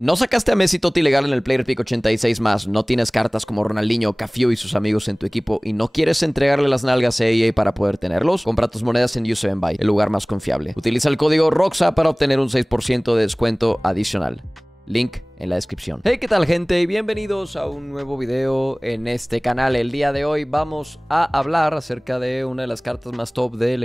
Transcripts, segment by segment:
No sacaste a Messi Totti legal en el Player Pick 86 más, no tienes cartas como Ronaldinho, Cafio y sus amigos en tu equipo y no quieres entregarle las nalgas a EA para poder tenerlos, compra tus monedas en use Buy, el lugar más confiable. Utiliza el código ROXA para obtener un 6% de descuento adicional. Link en la descripción. Hey, ¿qué tal gente? Bienvenidos a un nuevo video en este canal. El día de hoy vamos a hablar acerca de una de las cartas más top del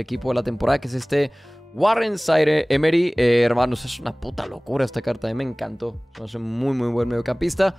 equipo de la temporada, que es este Warren Zaire Emery, eh, hermanos, es una puta locura esta carta, a mí me encantó. Es un muy, muy buen mediocampista.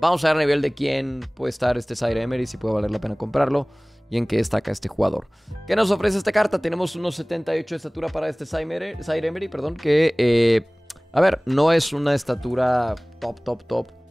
Vamos a ver a nivel de quién puede estar este Zaire Emery, si puede valer la pena comprarlo y en qué destaca este jugador. ¿Qué nos ofrece esta carta? Tenemos unos 78 de estatura para este Zaire Emery, perdón, que, eh, a ver, no es una estatura top, top, top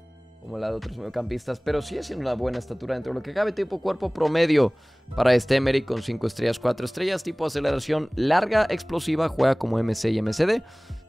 como la de otros mediocampistas, pero sí es una buena estatura dentro de lo que cabe, tipo cuerpo promedio para este Emery con 5 estrellas, 4 estrellas, tipo aceleración larga, explosiva, juega como MC y MCD,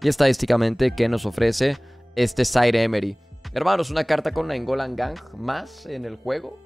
y estadísticamente, ¿qué nos ofrece este Side Emery? Hermanos, una carta con una Engolan Gang más en el juego.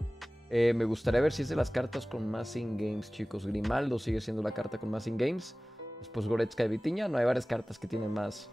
Eh, me gustaría ver si es de las cartas con más in-games, chicos. Grimaldo sigue siendo la carta con más in-games. Después Goretzka y Vitiña. No hay varias cartas que tienen más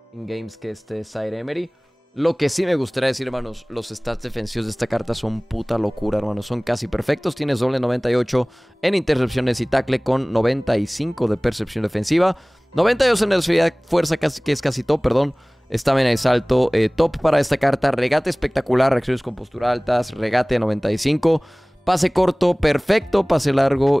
in-games que este Side Emery. Lo que sí me gustaría decir, hermanos, los stats defensivos de esta carta son puta locura, hermanos. Son casi perfectos. Tienes doble 98 en intercepciones y tackle con 95 de percepción defensiva. 92 en velocidad, fuerza que es casi top, perdón. Estamina y salto eh, top para esta carta. Regate espectacular, reacciones con postura altas, regate 95. Pase corto, perfecto. Pase largo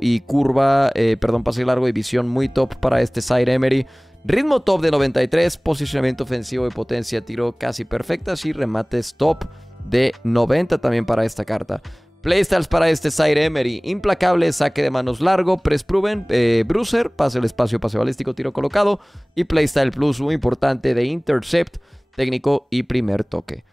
y curva, eh, perdón, pase largo y visión muy top para este Side Emery. Ritmo top de 93, posicionamiento ofensivo y potencia tiro casi perfectas y remates top de 90 también para esta carta. Playstyles para este Sire Emery. Implacable, saque de manos largo, press proven, eh, bruiser, pase el espacio, pase balístico, tiro colocado. Y Playstyle Plus, muy importante, de intercept, técnico y primer toque.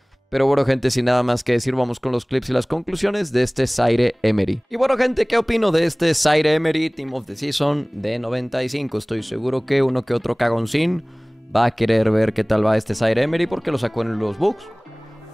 Pero bueno, gente, sin nada más que decir, vamos con los clips y las conclusiones de este Zaire Emery. Y bueno, gente, ¿qué opino de este Zaire Emery Team of the Season de 95? Estoy seguro que uno que otro cagoncín va a querer ver qué tal va este Zaire Emery porque lo sacó en los books.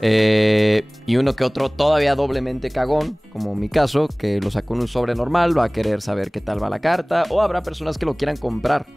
Eh, y uno que otro todavía doblemente cagón, como mi caso, que lo sacó en un sobre normal, va a querer saber qué tal va la carta. O habrá personas que lo quieran comprar.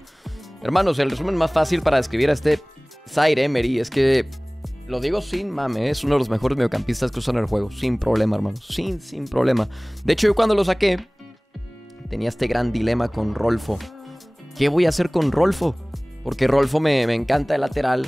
Hermanos, el resumen más fácil para describir a este Zaire Emery es que lo digo sin mame, es uno de los mejores mediocampistas que usan el juego. Sin problema, hermanos. Sin, sin problema. De hecho, yo cuando lo saqué, tenía este gran dilema con Rolfo. ¿Qué voy a hacer con Rolfo? Porque Rolfo me, encanta el lateral.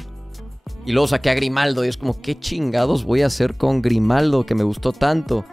Y luego saqué a Grimaldo. Y es como, ¿qué chingados voy a hacer con Grimaldo? Que me gustó tanto.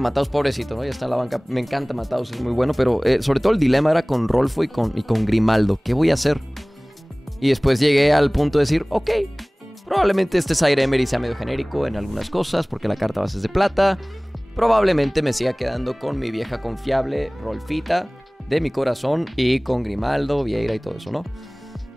Mataos, pobrecito, ¿no? Ya está en la banca. Me encanta Mataos, es muy bueno. Pero eh, sobre todo el dilema era con Rolfo y con, y con Grimaldo. ¿Qué voy a hacer? Y después llegué al punto de decir, ok, Probablemente este Sire Emery sea medio genérico en algunas cosas porque la carta base es de plata. Probablemente me siga quedando con mi vieja confiable Rolfita de mi corazón y con Grimaldo, Vieira y todo eso, ¿no?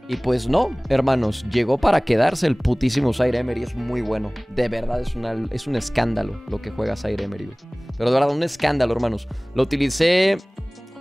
Y pues no, hermanos, llegó para quedarse el putísimo Sire Emery, es muy bueno. De verdad es, una, es un escándalo lo que juega Sire Emery. Pero de verdad, un escándalo, hermanos. Lo utilicé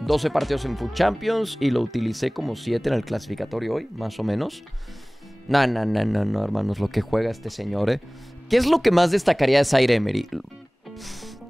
12 partidos en Food Champions y lo utilicé como 7 en el clasificatorio hoy, más o menos. No, no, no, no, no, hermanos, lo que juega este señor, ¿eh? ¿Qué es lo que más destacaría de Zaire Emery?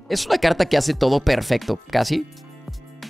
Es una carta que hace todo perfecto, casi.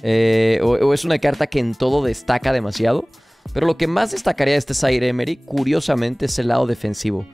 Eh, o, es una carta que en todo destaca demasiado. Pero lo que más destacaría de este Zaire Emery, curiosamente, es el lado defensivo.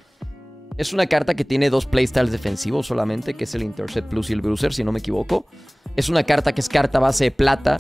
Es una carta que tiene dos playstyles defensivos solamente, que es el Intercept Plus y el Bruiser, si no me equivoco. Es una carta que es carta base de plata,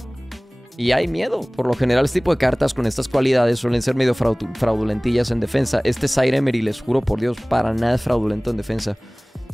y hay miedo. Por lo general, este tipo de cartas con estas cualidades suelen ser medio fraudulentillas en defensa. Este Sire Emery, les juro por Dios, para nada es fraudulento en defensa.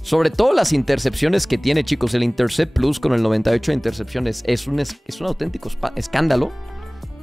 Sobre todo las intercepciones que tiene, chicos. El Intercept Plus con el 98 de intercepciones es un, es un auténtico escándalo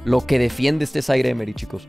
lo que defiende este Sire Emery, chicos.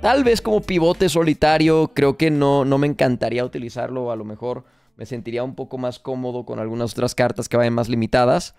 Tal vez como pivote solitario, creo que no, no me encantaría utilizarlo. A lo mejor me sentiría un poco más cómodo con algunas otras cartas que vayan más limitadas.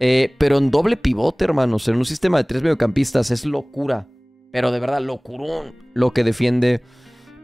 Eh, pero en doble pivote, hermanos, en un sistema de tres mediocampistas es locura. Pero de verdad, locurón lo que defiende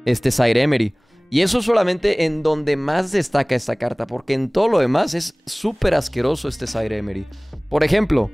este Zaire Emery. Y eso solamente en donde más destaca esta carta, porque en todo lo demás es súper asqueroso este Zaire Emery. Por ejemplo,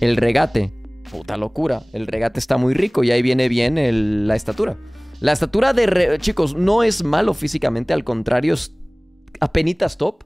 el regate. Puta locura. El regate está muy rico y ahí viene bien la estatura. La estatura de... Chicos, no es malo físicamente, al contrario, es apenitas top.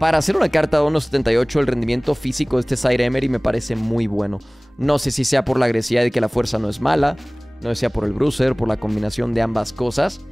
Para hacer una carta de 1.78, el rendimiento físico de este Sire Emery me parece muy bueno. No sé si sea por la agresividad de que la fuerza no es mala, no sé si sea por el bruiser, por la combinación de ambas cosas.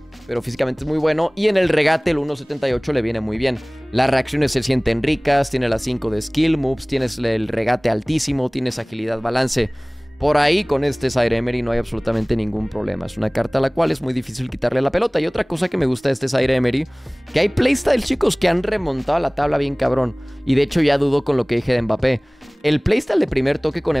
pero físicamente es muy bueno. Y en el regate el 1.78 le viene muy bien. Las reacciones se sienten ricas, tiene las 5 de skill moves, tienes el regate altísimo, tienes agilidad, balance. Por ahí con este Sire Emery no hay absolutamente ningún problema. Es una carta a la cual es muy difícil quitarle la pelota. Y otra cosa que me gusta de este Sire Emery, que hay playstyles chicos que han remontado la tabla bien cabrón. Y de hecho ya dudo con lo que dije de Mbappé. El playstyle de primer toque con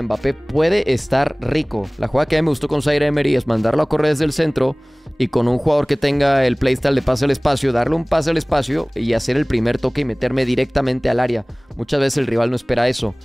Mbappé puede estar rico. La jugada que a mí me gustó con Zaire Emery es mandarlo a correr desde el centro y con un jugador que tenga el playstyle de pase al espacio, darle un pase al espacio y hacer el primer toque y meterme directamente al área. Muchas veces el rival no espera eso.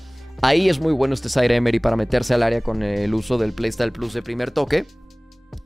Ahí es muy bueno este Zaire Emery para meterse al área con el uso del playstyle plus de primer toque.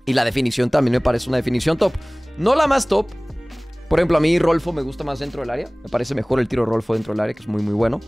Y la definición también me parece una definición top. No la más top. Por ejemplo, a mí Rolfo me gusta más dentro del área. Me parece mejor el tiro Rolfo dentro del área, que es muy muy bueno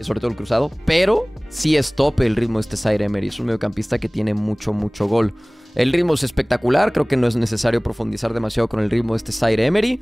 sobre todo el cruzado, pero sí es top el ritmo de este Zaire Emery. Es un mediocampista que tiene mucho, mucho gol. El ritmo es espectacular, creo que no es necesario profundizar demasiado con el ritmo de este Zaire Emery.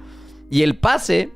Y el pase,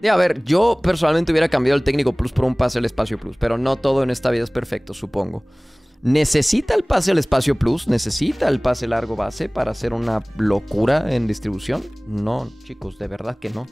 de a ver, yo personalmente hubiera cambiado el técnico plus por un pase al espacio plus, pero no todo en esta vida es perfecto, supongo. ¿Necesita el pase al espacio plus? ¿Necesita el pase largo base para hacer una locura en distribución? No, chicos, de verdad que no.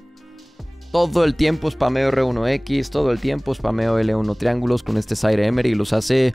Todo el tiempo spameo R1X, todo el tiempo spameo L1 triángulos con este Sire Emery y los hace...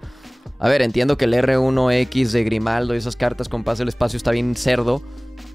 A ver, entiendo que el R1X de Grimaldo y esas cartas con pase al espacio está bien cerdo,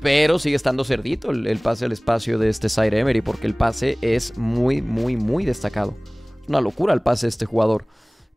pero sigue estando cerdito el, pase al espacio de este Sire Emery porque el pase es muy, muy, muy destacado. Es una locura el pase de este jugador.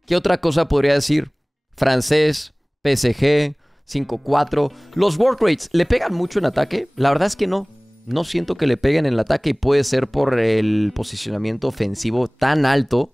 ¿Qué otra cosa podría decir? Francés, PSG, 5-4. Los work rates, ¿le pegan mucho en ataque? La verdad es que no. No siento que le peguen en el ataque y puede ser por el posicionamiento ofensivo tan alto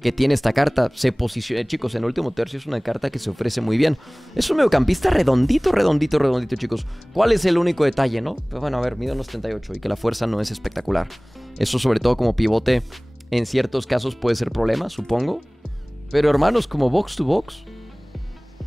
que tiene esta carta. Se posiciona, chicos, en último tercio es una carta que se ofrece muy bien. Es un mediocampista redondito, redondito, redondito, chicos. ¿Cuál es el único detalle, no? Pues bueno, a ver, mide unos 78 y que la fuerza no es espectacular. Eso sobre todo como pivote en ciertos casos puede ser problema, supongo. Pero hermanos, como box to box,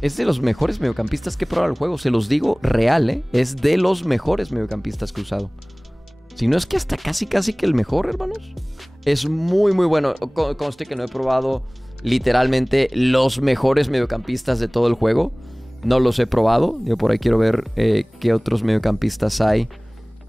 es de los mejores mediocampistas que he probado el juego. Se los digo real, ¿eh? Es de los mejores mediocampistas que he usado. Si no es que hasta casi, casi que el mejor, hermanos. Es muy, muy bueno. Conste que no he probado literalmente los mejores mediocampistas de todo el juego. No los he probado. Yo por ahí quiero ver eh, qué otros mediocampistas hay.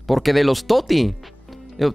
Porque de los Toti,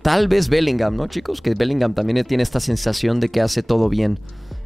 tal vez Bellingham, ¿no, chicos? Que Bellingham también tiene esta sensación de que hace todo bien.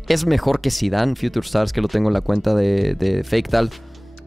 Es mejor que Zidane, Future Stars, que lo tengo en la cuenta de, de Fake Tal.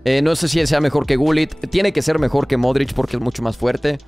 Eh, no sé si sea mejor que Gullit. Tiene que ser mejor que Modric porque es mucho más fuerte.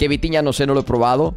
Que Vitiña, no sé, no lo he probado.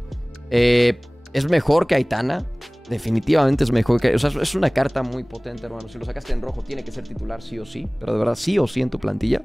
Eh, es mejor que Aitana. Definitivamente es mejor que... O sea, es una carta muy potente, hermano. Si lo sacaste en rojo, tiene que ser titular sí o sí. Pero de verdad, sí o sí en tu plantilla.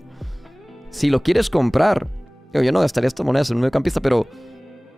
Si lo quieres comprar... Yo no gastaría estas monedas en un mediocampista, pero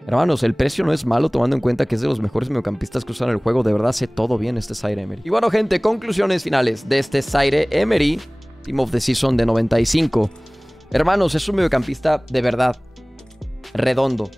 Hermanos, el precio no es malo tomando en cuenta que es de los mejores mediocampistas que usan el juego. De verdad hace todo bien este Zaire Emery. Y bueno, gente, conclusiones finales de este Zaire Emery, Team of the Season de 95. Hermanos, es un mediocampista de verdad redondo.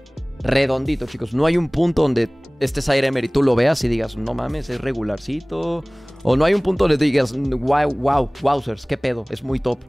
Redondito, chicos. No hay un punto donde este Zaire Emery tú lo veas y digas, no mames, es regularcito. O no hay un punto donde digas, wow, wow, wowzers, qué pedo, es muy top.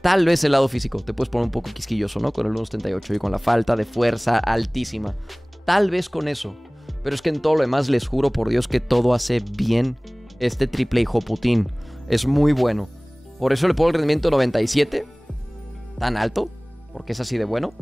Tal vez el lado físico, te puedes poner un poco quisquilloso, ¿no? Con el 1.78 y con la falta de fuerza altísima. Tal vez con eso. Pero es que en todo lo demás les juro por Dios que todo hace bien este triple hijo Putin. Es muy bueno. Por eso le pongo el rendimiento 97. Tan alto. Porque es así de bueno.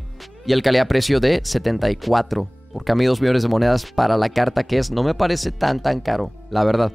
Y el calidad-precio de 74. Porque a mí 2 millones de monedas para la carta que es no me parece tan tan caro. La verdad.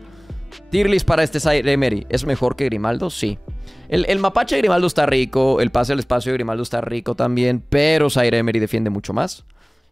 Tirlis para este Sire Emery. ¿Es mejor que Grimaldo? Sí. El, mapache de Grimaldo está rico, el pase al espacio de Grimaldo está rico también, pero Zaire Emery defiende mucho más.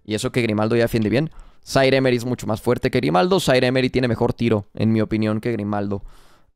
Y eso que Grimaldo ya defiende bien. Zaire Emery es mucho más fuerte que Grimaldo. Zaire Emery tiene mejor tiro, en mi opinión, que Grimaldo.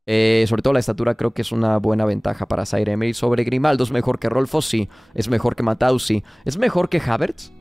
Eh, sobre todo la estatura creo que es una buena ventaja para Zaire Emery sobre Grimaldo. ¿Es mejor que Rolfo? Sí. ¿Es mejor que Matau? Sí. ¿Es mejor que Havertz?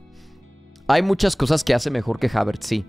Hay muchas cosas que hace mejor que Havertz, sí.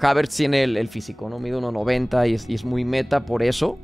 Havertz tiene el, físico, ¿no? Mide 1.90 y y es muy meta por eso.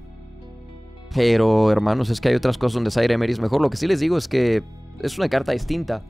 Pero, hermanos, es que hay otras cosas donde Zaire Emery es mejor. Lo que sí les digo es que es una carta distinta.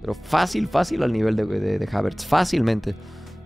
Pero fácil, fácil al nivel de, de, Havertz. Fácilmente.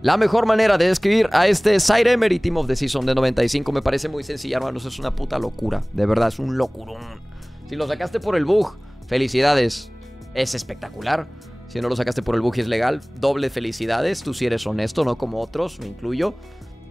La mejor manera de describir a este Zaire Emery Team of the Season de 95 me parece muy sencilla, hermanos. Es una puta locura. De verdad, es un locurón. Si lo sacaste por el bug, felicidades. Es espectacular. Si no lo sacaste por el bug y es legal, doble felicidades. Tú si eres honesto, no como otros, me incluyo.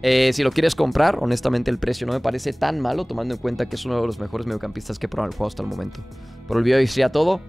Eh, si lo quieres comprar, honestamente el precio no me parece tan malo, tomando en cuenta que es uno de los mejores mediocampistas que he probado el juego hasta el momento. Por el video sería todo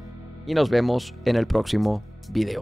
y nos vemos en el próximo video.